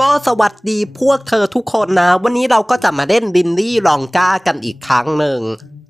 ก็สวัสดีพวกเธอทุกคนนะ วันนี้เราก็จะมาเล่นดินดี้ลองก้ากันอีกครั้งหนึ่ง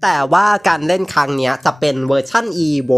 แต่ว่าการเล่นครั้งนี้จะเป็นเวอร์ชั่น EVO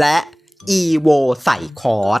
และ EVO ใส่คอร์ส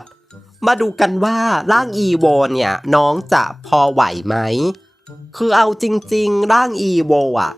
มาดูกันว่าร่าง EVO เนี่ยน้องจะพอไหวไหม คือเอาจริงๆ ร่าง EVO อะ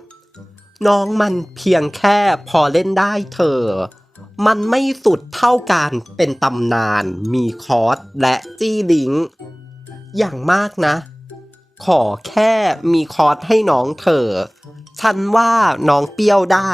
น้องมันเพียงแค่พอเล่นได้เธอ มันไม่สุดเท่าการเป็นตำนาน มีคอร์สและจี้ลิง อย่างมากนะ ขอแค่มีคอร์สให้น้องเธอ ฉันว่าน้องเปรี้ยวได้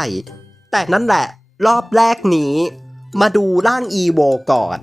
แต่นั่นแหละ รอบแรกนี้ มาดูร่าง EVO ก่อน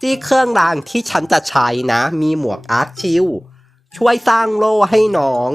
ที่เครื่องรางที่ฉันจะใช้นะ มีหมวกอาร์คชิลช่วยสร้างโล่ให้น้อง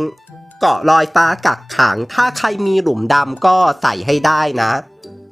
เกาะลอยฟ้ากักขัง ถ้าใครมีหลุมดำก็ใส่ให้ได้นะ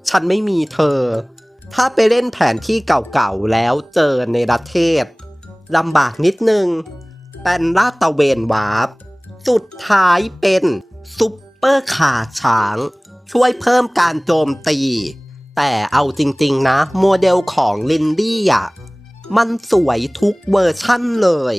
ฉันไม่มีเธอ ถ้าไปเล่นแผนที่เก่าๆแล้วเจอในประเทศลำบากนิดนึง เป็นลาดตะเวนวาร์ปสุดท้ายเป็นซุปเปอร์ขาช้าง ช่วยเพิ่มการโจมตี แต่เอาจริงๆนะ โมเดลของลินดี้อะ มันสวยทุกเวอร์ชั่นเลย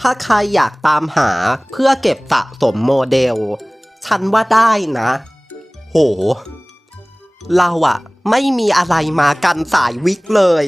ถ้าใครอยากตามหาเพื่อเก็บสะสมโมเดล ฉันว่าได้นะ โห เราอะไม่มีอะไรมากันสายวิกเลย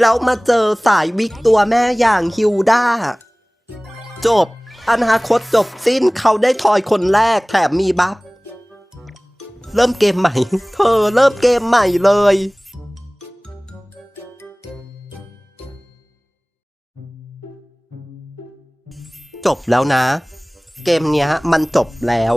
แล้วมาเจอสายวิกตัวแม่อย่างฮิวด้า จบ อนาคตจบสิ้นเขาได้ทอยคนแรกแถมมีบัฟ เริ่มเกมใหม่ เธอเริ่มเกมใหม่เลยจบแล้วนะ เกมเนี้ยมันจบแล้ว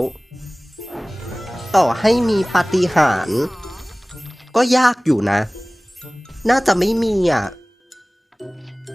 ต่อให้มีปาฏิหาริย์ก็ยากอยู่นะ น่าจะไม่มีอะ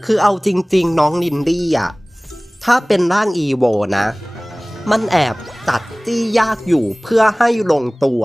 คือเอาจริง ๆ น้องลินดี้อะ ถ้าเป็นร่างอีโวนะ มันแอบตัดที่ยากอยู่เพื่อให้ลงตัว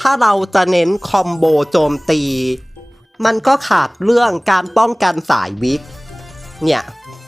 ถ้าเราจะเน้นคอมโบโจมตี มันก็ขาดเรื่องการป้องกันสายวิก เนี่ย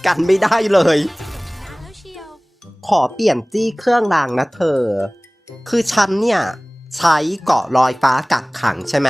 กันไม่ได้เลย ขอเปลี่ยนจี้เครื่องรางนะเธอ คือฉันเนี่ย ใช้เกาะลอยฟ้ากักขังใช่ไหม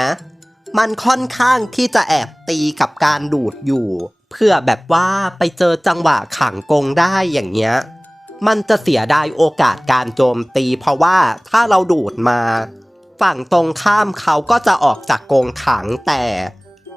มันค่อนข้างที่จะแอบตีกับการดูดอยู่ เพื่อแบบว่าไปเจอจังหวะขังกงได้อย่างเงี้ย มันจะเสียดายโอกาสการโจมตี เพราะว่าถ้าเราดูดมา ฝั่งตรงข้ามเขาก็จะออกจากกงขังแต่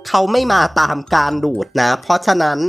เขาไม่มาตามการดูดนะ เพราะฉะนั้น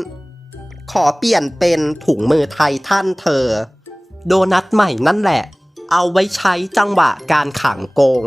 ขอเปลี่ยนเป็นถุงมือไททันเธอ โดนัทใหม่นั่นแหละ เอาไว้ใช้จังหวะการขังกง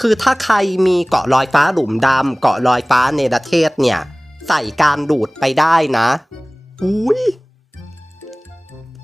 คือถ้าใครมีเกาะลอยฟ้าหลุมดำเกาะลอยฟ้าเนรเทศเนี่ย ใส่การดูดไปได้นะอุ้ย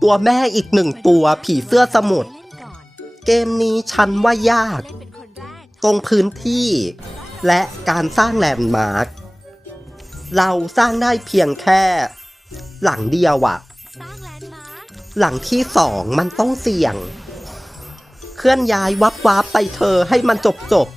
ตัวแม่อีกหนึ่งตัวผีเสื้อสมุทรเกมนี้ฉันว่ายาก ตรงพื้นที่ และการสร้างแลนด์มาร์คเราสร้างได้เพียงแค่ หลังเดียวอะหลังที่สองมันต้องเสี่ยง เคลื่อนย้ายวับวับไปเธอให้มันจบจบ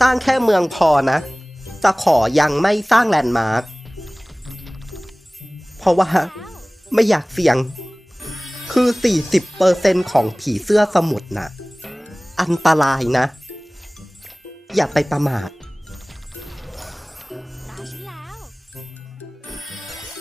สร้างแค่เมืองพอนะ จะขอยังไม่สร้างแลนด์มาร์ค เพราะว่าไม่อยากเสี่ยง คือ 40%ของผีเสื้อสมุทรน่ะอันตรายนะ อย่าไปประมาท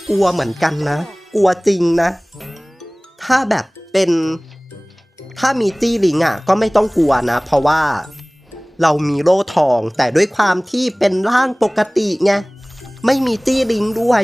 กลัวเหมือนกันนะ กลัวจริงนะ ถ้าแบบเป็น ถ้ามีจี้ลิงอะ ก็ไม่ต้องกลัวนะ เพราะว่า เรามีโล่ทอง แต่ด้วยความที่เป็นร่างปกติไง ไม่มีจี้ลิงด้วย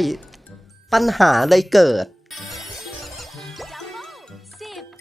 ปัญหาเลยเกิด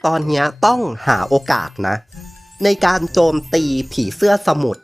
ตอนนี้ต้องหาโอกาสนะ ในการโจมตีผีเสื้อสมุทร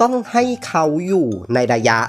ต้องให้เขาอยู่ในระยะ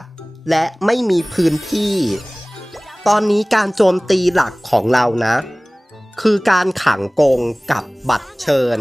และไม่มีพื้นที่ ตอนนี้การโจมตีหลักของเรานะ คือการขังกงกับบัตรเชิญ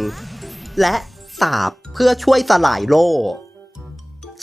และสาบ เพื่อช่วยสลายโล่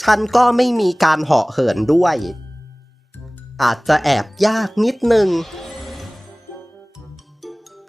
ฉันก็ไม่มีการเหาะเหินด้วย อาจจะแอบยากนิดนึง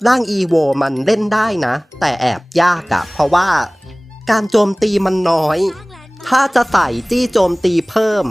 ร่างอีโวมันเล่นได้นะ แต่แอบยากอะเพราะว่าการโจมตีมันน้อย ถ้าจะใส่จี้โจมตีเพิ่ม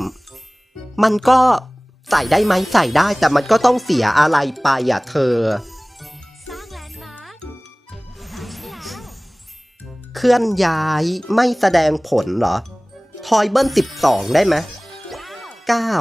มันก็ใส่ได้ไหมใส่ได้แต่มันก็ต้องเสียอะไรไปอะเธอ เคลื่อนย้ายไม่แสดงผลเหรอ ทอยเบิ้ลสิบสองได้ไหมเก้า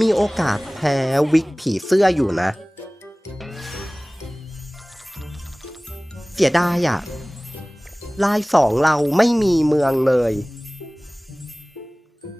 มีโอกาสแพ้วิกผีเสื้ออยู่นะ เสียดายอะลายสองเราไม่มีเมืองเลย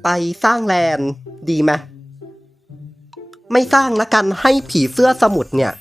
ไปสร้างแลนด์ดีไหมไม่สร้างละกันให้ผีเสื้อสมุทรเนี่ย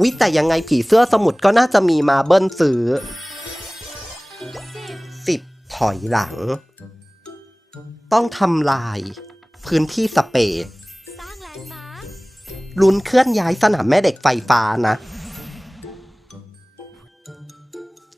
วิแต่ยังไงผีเสื้อสมุทรก็น่าจะมีมาเบิ้ลซื้อสิบถอยหลัง ต้องทำลาย พื้นที่สเปซสร้างแลนด์มาร์คลุ้นเคลื่อนย้ายสนามแม่เหล็กไฟฟ้านะ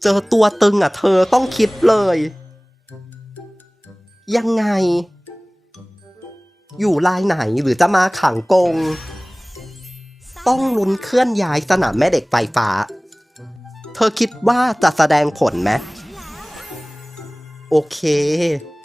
เจอตัวตึงอะเธอต้องคิดเลย ยังไง อยู่ลายไหนหรือจะมาขังกง ต้องลุ้นเคลื่อนย้ายสนามแม่เหล็กไฟฟ้า เธอคิดว่าจะแสดงผลไหมโอเค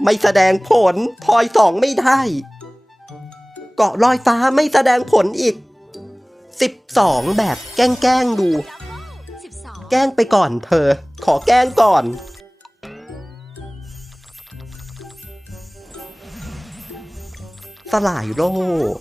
ไม่แสดงผลทอยสองไม่ได้ เกาะลอยฟ้าไม่แสดงผลอีก 12 แบบแกล้งแกล้งดู แกล้งไปก่อนเธอ ขอแกล้งก่อนสลายโลก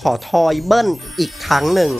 ขอทอยเบิ้ลอีกครั้งหนึ่ง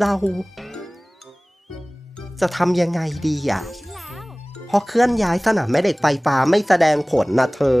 เราจะทำยังไงดีอะเพราะเคลื่อนย้ายสนามแม่เหล็กไฟฟ้าไม่แสดงผลนะเธอ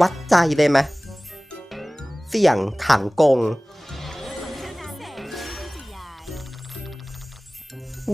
วัดใจเลยไหมเสี่ยงขังกงเท่านั้นเสร็จที่จะย้าย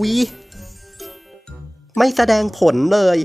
วิไม่แสดงผลเลย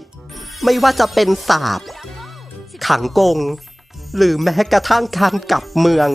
ไม่ว่าจะเป็นสาบ ขังกง หรือแม้กระทั่งการกลับเมือง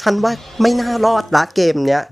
ฉันว่าไม่น่ารอดละเกมเนี้ย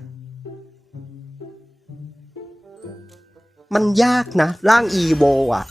มันยากนะ ร่างอีโวอะ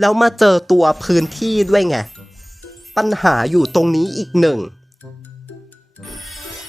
แล้วมาเจอตัวพื้นที่ด้วยไง ปัญหาอยู่ตรงนี้อีกหนึ่ง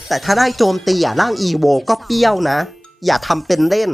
แต่ถ้าได้โจมตีอะร่างอีโวก็เปรี้ยวนะ อย่าทำเป็นเล่น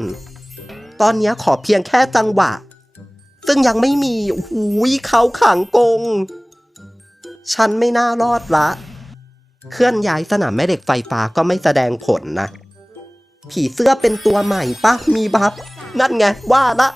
ตอนนี้ขอเพียงแค่จังหวะ ซึ่งยังไม่มีหูยเขาขังกง ฉันไม่น่ารอดละ เคลื่อนย้ายสนามแม่เหล็กไฟฟ้าก็ไม่แสดงผลนะ ผีเสื้อเป็นตัวใหม่ปะมีบัฟนั่นไง ว่าละ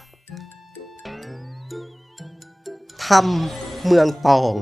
ทำเมืองปอง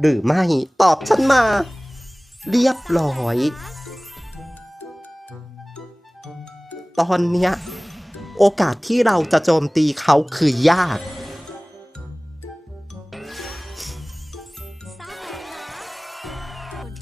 หรือไม่ตอบฉันมา เรียบร้อย ตอนเนี้ย โอกาสที่เราจะโจมตีเขาคือยาก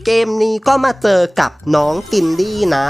เกมนี้ก็มาเจอกับน้องซินดี้นะ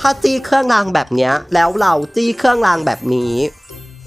ถ้าจี้เครื่องรางแบบนี้แล้วเราจี้เครื่องรางแบบนี้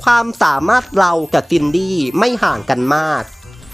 ความสามารถเรากับซินดี้ไม่ห่างกันมาก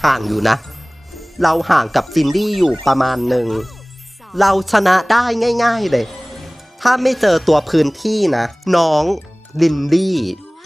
ห่างอยู่นะ เราห่างกับซินดี้อยู่ประมาณหนึ่ง เราชนะได้ง่าย ๆเลย ถ้าไม่เจอตัวพื้นที่นะ น้อง ลินดี้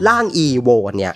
ล่างอีโวเนี่ย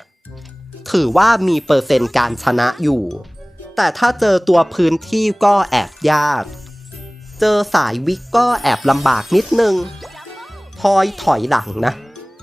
ถือว่ามีเปอร์เซ็นต์การชนะอยู่ แต่ถ้าเจอตัวพื้นที่ก็แอบยาก เจอสายวิกก็แอบลำบากนิดนึงทอยถอยหลังนะ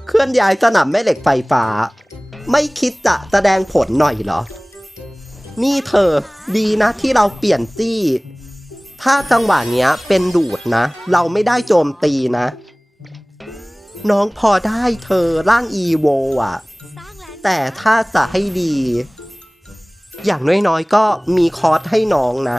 เคลื่อนย้ายสนามแม่เหล็กไฟฟ้า ไม่คิดจะแสดงผลหน่อยเหรอ นี่เธอดีนะที่เราเปลี่ยนจี้ ถ้าจังหวะเนี้ยเป็นดูดนะ เราไม่ได้โจมตีนะ น้องพอได้เธอร่างอีโวอะสร้างแลนด์แต่ถ้าจะให้ดี อย่างน้อยๆก็มีคอร์สให้น้องนะ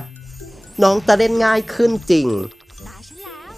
น้องจะเล่นง่ายขึ้นจริงตาฉันแล้ว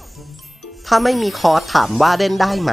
ถ้าไม่มีคอร์สถามว่าเล่นได้ไหม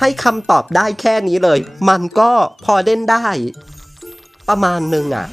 ให้คำตอบได้แค่นี้เลย มันก็พอเล่นได้ ประมาณหนึ่งอะ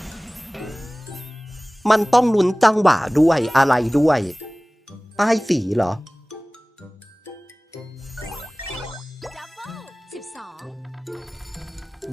มันต้องลุ้นจังหวะด้วยอะไรด้วย ป้ายสีเหรอ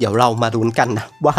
เดี๋ยวเรามาลุ้นกันนะว่า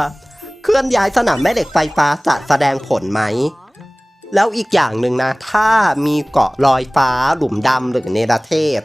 เคลื่อนย้ายสนามแม่เหล็กไฟฟ้าจะแสดงผลไหม แล้วอีกอย่างหนึ่งนะ ถ้ามีเกาะลอยฟ้าหลุมดำหรือเนรเทพ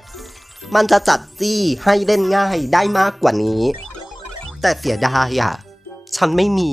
มันจะจัดจี้ให้เล่นง่ายได้มากกว่านี้ แต่เสียดายอะฉันไม่มี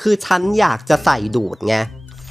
คือฉันอยากจะใส่ดูดไง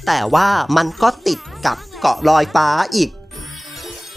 แต่ว่ามันก็ติดกับเกาะลอยฟ้าอีก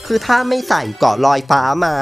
คือถ้าไม่ใส่เกาะลอยฟ้ามา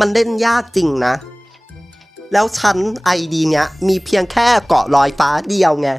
มันเล่นยากจริงนะ แล้วฉันไอดีเนี้ยมีเพียงแค่เกาะลอยฟ้าเดียวไง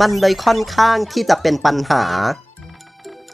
มันเลยค่อนข้างที่จะเป็นปัญหา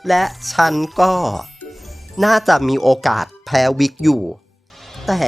และฉันก็น่าจะมีโอกาสแพ้วิกอยู่ แต่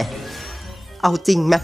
เอาจริงไหม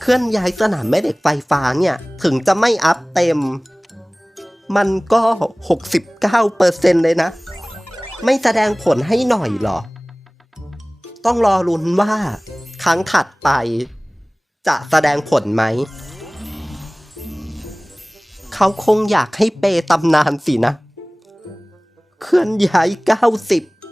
เคลื่อนย้ายสนามแม่เหล็กไฟฟ้าเนี่ย ถึงจะไม่อัพเต็ม มันก็ 69%เลยนะ ไม่แสดงผลให้หน่อยหรอ ต้องรอลุ้นว่าครั้งถัดไป จะแสดงผลไหม เขาคงอยากให้เปตำนานสินะ เคลื่อนย้ายเก้าสิบ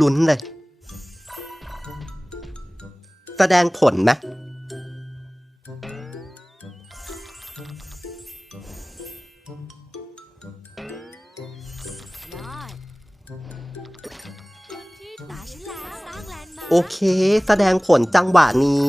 ลุ้นเลย แสดงผลไหม โอเค แสดงผลจังหวะนี้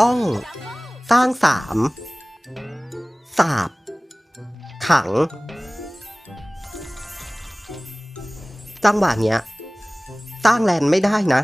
ต้อง สร้างสามสาบ ขัง จังหวะเนี้ย สร้างแลนด์ไม่ได้นะ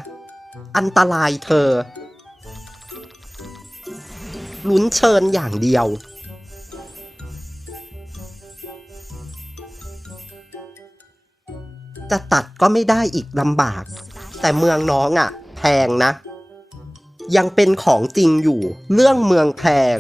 อันตรายเธอ ลุ้นเชิญอย่างเดียว จะตัดก็ไม่ได้อีกลำบาก แต่เมืองน้องอะ่ะแพงนะ ยังเป็นของจริงอยู่ เรื่องเมืองแพง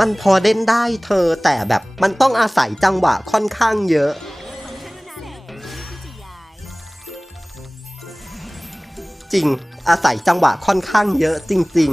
มันพอเล่นได้เธอแต่แบบมันต้องอาศัยจังหวะค่อนข้างเยอะฉันนั้นแหละที่จะย้ายจริงอาศัยจังหวะค่อนข้างเยอะจริง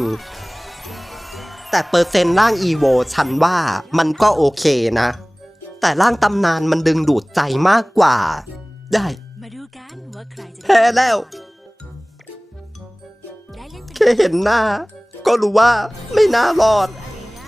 ๆ แต่เปอร์เซ็นต์ร่างอีโวฉันว่ามันก็โอเคนะ แต่ร่างตำนานมันดึงดูดใจมากกว่า ได้มาดูกันว่าใครจะแพ้แล้วได้เล่นเป็นแค่เห็นหน้า ก็รู้ว่าไม่น่ารอดอารีนา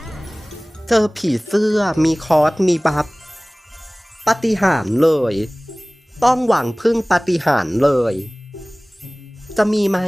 เจอผีเสื้อมีคอร์สมีบัฟปาฏิหารย์เลย ต้องหวังพึ่งปาฏิหารย์เลย จะมีไหม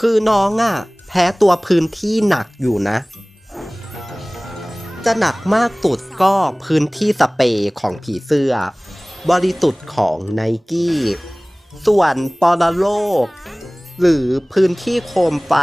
คือน้องอะ่ะ แพ้ตัวพื้นที่หนักอยู่นะ จะหนักมากสุดก็พื้นที่สเปรย์ของผีเสื้อ บริสุทธิ์ของไนกี้ ส่วนปอลโลก หรือพื้นที่โคมไฟ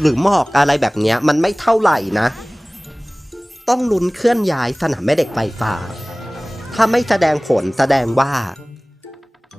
หรือหมอกอะไรแบบนี้มันไม่เท่าไหร่นะ ต้องลุ้นเคลื่อนย้ายสนามแม่เหล็กไฟฟ้า ถ้าไม่แสดงผลแสดงว่า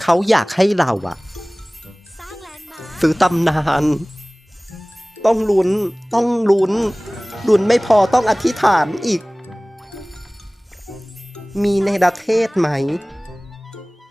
เขาอยากให้เราอะซื้อตำนาน ต้องลุ้นต้องลุ้น ลุ้นไม่พอต้องอธิษฐานอีก มีในประเทศไหม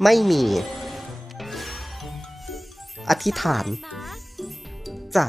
ไม่มี อธิษฐาน จะ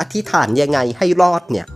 อธิษฐานยังไงให้รอดเนี่ย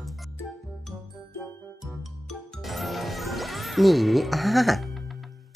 หนีอ่า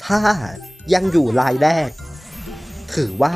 ถ้ายังอยู่รายแรก ถือว่า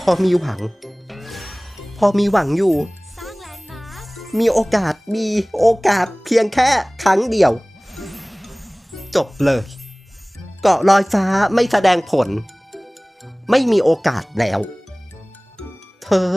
พอมีหวัง พอมีหวังอยู่ มีโอกาสมีโอกาสเพียงแค่ครั้งเดียว จบเลย เกาะลอยฟ้าไม่แสดงผล ไม่มีโอกาสแล้ว เธอ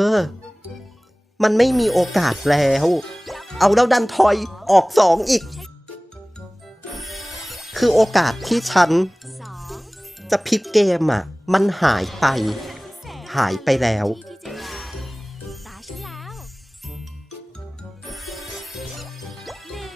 มันไม่มีโอกาสแล้ว เอาแล้วดันทอยออกสองอีก คือโอกาสที่ฉัน จะพลิกเกมอะ มันหายไป หายไปแล้ว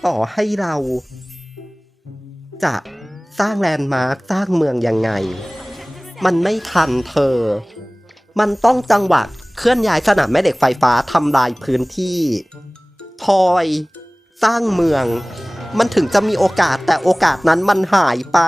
ต่อให้เราจะสร้างแลนด์มาร์คสร้างเมืองยังไง มันไม่ทันเธอ มันต้องจังหวะเคลื่อนย้ายสนามแม่เหล็กไฟฟ้าทำลายพื้นที่ทอยสร้างเมือง มันถึงจะมีโอกาสแต่โอกาสนั้นมันหายไป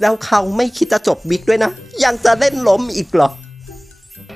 แล้วเขาไม่คิดจะจบวิกด้วยนะ ยังจะเล่นล้มอีกเหรอ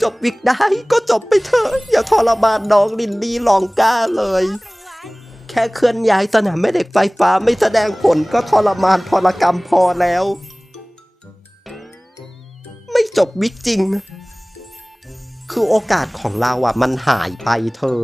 จบวิกได้ก็จบไปเถอะอย่าทรมานน้องลินลี่ลองก้าเลย แค่เคลื่อนย้ายสนามแม่เหล็กไฟฟ้าไม่แสดงผลก็ทรมานทรกรรมพอแล้ว ไม่จบวิกจริง คือโอกาสของเราอะมันหายไปเธอ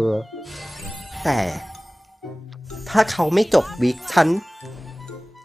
แต่ ถ้าเขาไม่จบวิกฉัน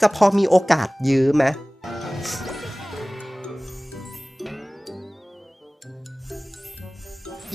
จะพอมีโอกาสยื้อไหม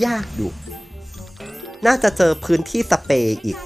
ยากอยู่ น่าจะเจอพื้นที่สเปย์อีก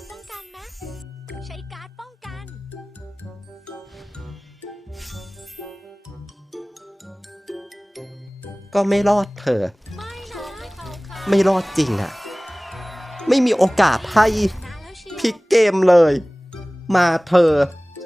ก็ไม่รอดเธอไม่นะไม่รอดจริงอะไม่มีโอกาสให้ชนะแล้วเชียวพิลิกเกมเลย มาเธอ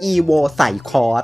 อีโวใส่คอร์ส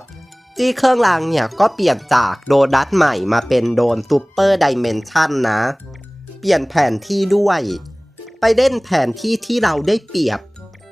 ที่เครื่องรางเนี่ยก็เปลี่ยนจากโดนัทใหม่มาเป็นโดนซูเปอร์ดิเมนชันนะ เปลี่ยนแผนที่ด้วย ไปเล่นแผนที่ที่เราได้เปรียบ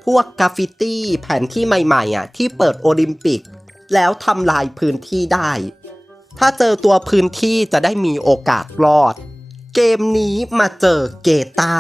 พวกกราฟฟิตี้แผนที่ใหม่ๆอะที่เปิดโอลิมปิก แล้วทำลายพื้นที่ได้ ถ้าเจอตัวพื้นที่จะได้มีโอกาสรอด เกมนี้มาเจอเกตา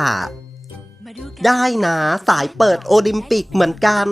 ได้นะสายเปิดโอลิมปิกเหมือนกัน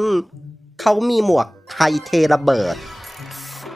เขามีหมวกไทเทระเบิด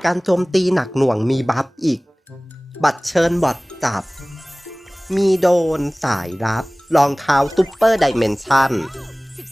การโจมตีหนักหน่วงมีบัฟอีก บัตรเชิญบอดจับ มีโดนสายรับรองเท้าซุปเปอร์ดิเมนชัน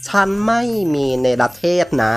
ฉันไม่มีในประเทศนะ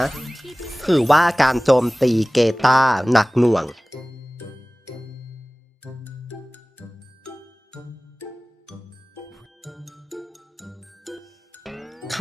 ถือว่าการโจมตีเกตาหนักหน่วง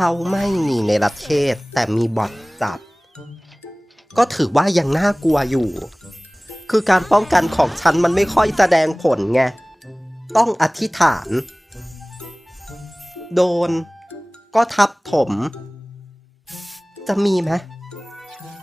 เขาไม่มีในประเทศ แต่มีบอทจับ ก็ถือว่ายังน่ากลัวอยู่ คือการป้องกันของฉันมันไม่ค่อยแสดงผลไง ต้องอธิษฐาน โดน ก็ทับถม จะมีไหม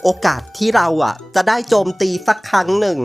โอกาสที่เราอะ จะได้โจมตีสักครั้งหนึ่ง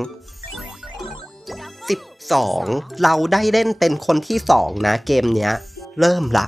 12 เราได้เล่นเป็นคนที่สองนะเกมเนี้ย เริ่มละ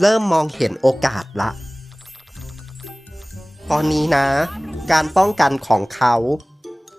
เริ่มมองเห็นโอกาสละ ตอนนี้นะ การป้องกันของเขา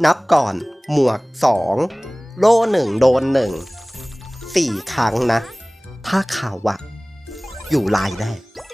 นับก่อนหมวก 2 โล่หนึ่งโดนหนึ่งสี่ครั้งนะ ถ้าเขาอะอยู่ลายแรกเอ็ด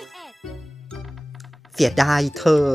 เสียดายเธอ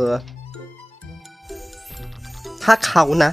ถ้าเขานะ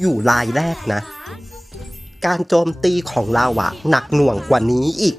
อยู่ลายแรกนะ การโจมตีของเราอะหนักหน่วงกว่านี้อีก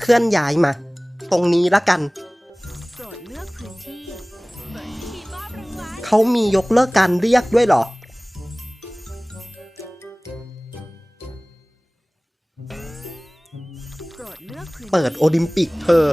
เคลื่อนย้ายมา ตรงนี้ละกันเลือกพื้นเขามียกเลิกการเรียกด้วยหรอ เปิดโอลิมปิกเธอ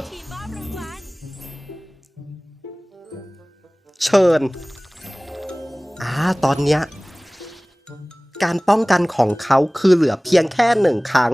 เชิญอ่าตอนเนี้ยการป้องกันของเขาคือเหลือเพียงแค่หนึ่งครั้ง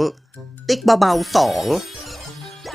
กเบาๆสอง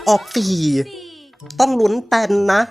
ออกสี่ต้องลุ้นแปนนะ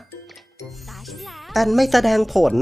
แล้วแปนไม่แสดงผล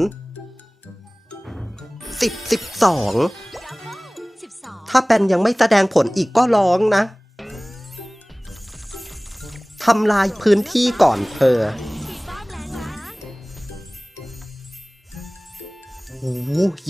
สิบสิบสองถ้าแปนยังไม่แสดงผลอีกก็ร้องนะทำลายพื้นที่ก่อนเธอโอ้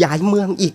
ย้ายเมืองอีก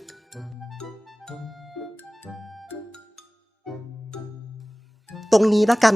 ตรงนี้ละกัน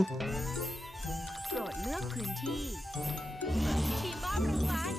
โปรดเลือกพื้นที่เปิดพิธีมอบรางวัล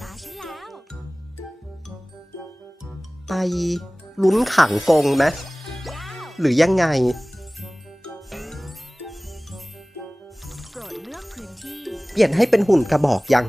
ตาฉันแล้ว ไปลุ้นขังกงไหมหรือยังไง โปรดเลือกพื้นที่ เปลี่ยนให้เป็นหุ่นกระบอกยัง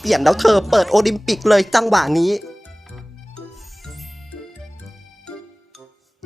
เปลี่ยนแล้วเธอเปิดโอลิมปิกเลยจังหวะนี้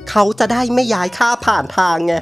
เขาจะได้ไม่ย้ายค่าผ่านทางไง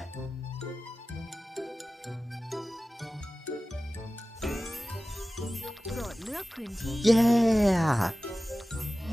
โปรดเลือกพื้นที่แย่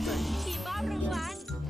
เปิดพิธีมอบรางวัลสุด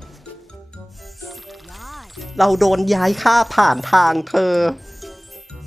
ยอดเราโดนย้ายค่าผ่านทางเธอ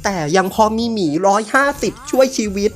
แต่ยังพอมีหมีร้อยห้าสิบช่วยชีวิต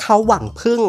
เขาหวังพึ่ง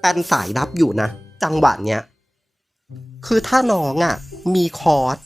แปนสายรับอยู่นะ จังหวะเนี้ย คือถ้าน้องอะ มีคอร์ส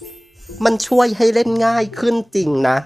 มันช่วยให้เล่นง่ายขึ้นจริงนะ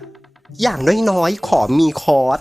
อย่างน้อยๆ ขอมีคอร์ส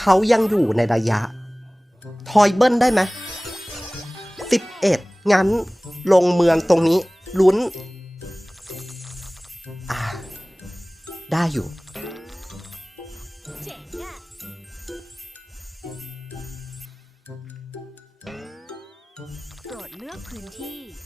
เขายังอยู่ในระยะ ทอยเบิ้ลได้ไหมสิบเอ็ดงั้นลงเมืองตรงนี้ลุ้น อ่า ได้อยู่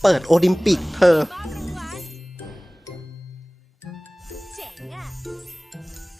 เปิดโอลิมปิกเธอ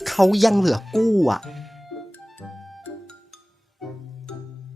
เขายังเหลือกู้อะ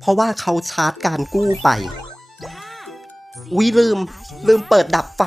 เพราะว่าเขาชาร์จการกู้ไปห้าสี่วิลืม ลืมเปิดดับไฟ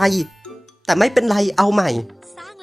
แต่ไม่เป็นไรเอาใหม่ น้อง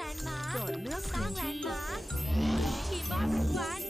วัล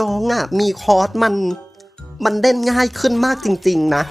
น้องอะ มีคอร์สมัน มันเล่นง่ายขึ้นมากจริง ๆ นะ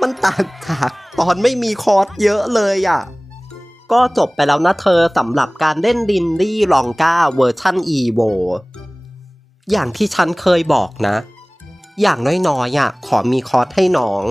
มันต่างจากตอนไม่มีคอร์สเยอะเลยอะ่ะ ก็จบไปแล้วนะเธอสำหรับการเล่นดินลี่ลองก้าเวอร์ชัน EVO อย่างที่ฉันเคยบอกนะ อย่างน้อยๆอะขอมีคอร์สให้น้อง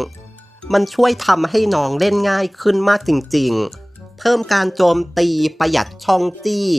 มันช่วยทำให้น้องเล่นง่ายขึ้นมากจริง ๆ เพิ่มการโจมตีประหยัดช่องจี้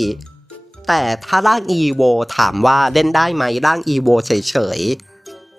แต่ถ้าร่าง EVO ถามว่าเล่นได้ไหมร่าง EVO เฉยๆ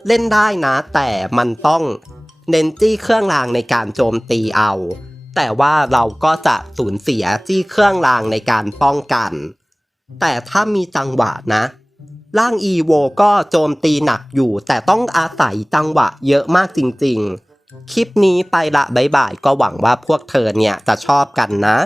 เล่นได้นะ แต่มันต้องเน้นจี้เครื่องรางในการโจมตีเอา แต่ว่าเราก็จะสูญเสียจี้เครื่องรางในการป้องกัน แต่ถ้ามีจังหวะนะ ร่าง EVO ก็โจมตีหนักอยู่ แต่ต้องอาศัยจังหวะเยอะมากจริงๆ คลิปนี้ไปละบายบายก็หวังว่าพวกเธอเนี่ยจะชอบกันนะ